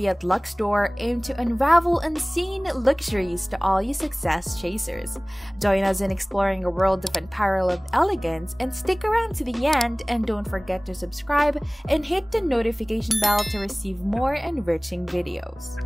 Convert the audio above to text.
we at store aim to unravel unseen luxuries to all you success chasers. Join us in exploring a world of unparalleled elegance and stick around to the end and don't forget to subscribe and hit the notification bell to receive more enriching videos.